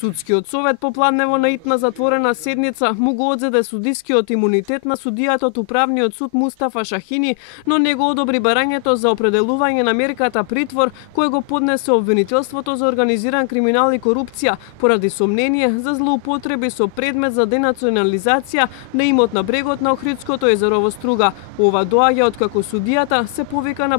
Судскиот совет попладнево на итна затворена седница му го одзеде судискиот имунитет на судијата од управниот суд Мустафа Шахини, но не го одобри барањето за определување на мерката притвор кој го поднесе обвинителството за организиран криминал и корупција поради сомнение за злоупотреби со предмет за денационализација на имот на брегот на Охридското езеро во Струга. Ова доаѓа откако судијата се повика на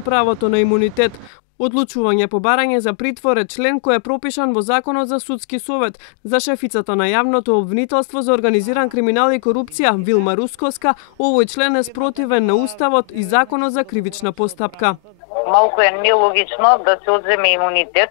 правото на имунитет. Одлучување по барање за притвор е член кој е пропишан во Законот за судски совет. За шефицата на јавното обвинителство за организиран криминал и корупција Вилма Рускоска. овој член е спротивен на Уставот и Законот за кривична постапка. Малку е нелогично да се одземе имунитет,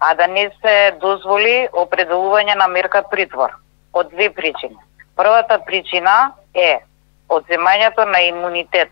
а да не се дозволи определување на мерка притвор. Од две причини. Првата причина е одземањето на имунитет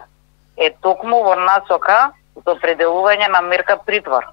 е токму во насока со пределување на мерка притвор.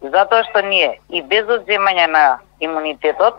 Затоа што ние и без одземање на имунитетот,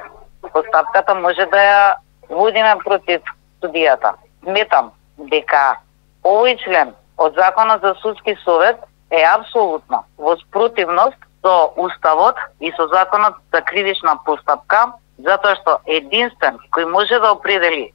постапката може да ја водиме против судијата. Сметам дека овој член од Законот за судски совет е апсолутно во спротивност со Уставот и со Законот за кривична постапка, затоа што единствен кој може да определи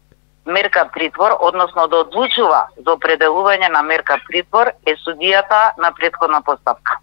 мерка притвор, односно да одлучува за определување на мерка притвор е судијата на предходна постапка.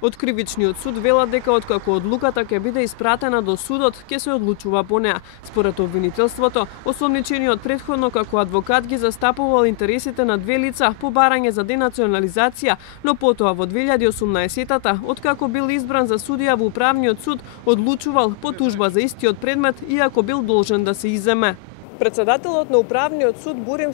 Од кривичниот суд велат дека откако одлуката ќе биде испратена до судот, ќе се одлучува по неа. Според обвинителството, осомничениот предходно како адвокат ги застапувал интересите на две лица по барање за денационализација, но потоа во 2018-тата, откако бил избран за судија во управниот суд, одлучувал по тужба за истиот предмет, иако бил должен да се иземе. Председателот на Управниот суд Бурим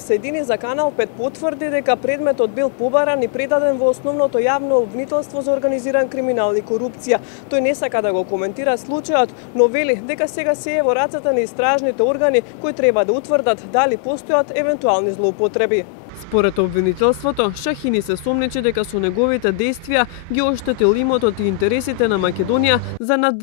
Седини за Канал 5 потврди дека предметот бил побаран и предаден во основното јавно обвинителство за организиран криминал и корупција. Тој не сака да го коментира случајот, но вели дека сега се е во рацата на истражните органи кои треба да утврдат дали постојат евентуални злоупотреби. Според обвинителството, Шахини се сомнече дека со неговите действија ги оштетил имотот и интересите на Македонија за над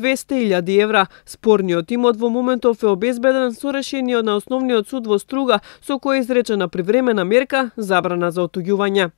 200.000 евра. Спорниот имот во моментов е обезбеден со решение на основниот суд во Струга, со кое изречена привремена мерка забрана за отуѓување.